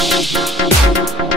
Música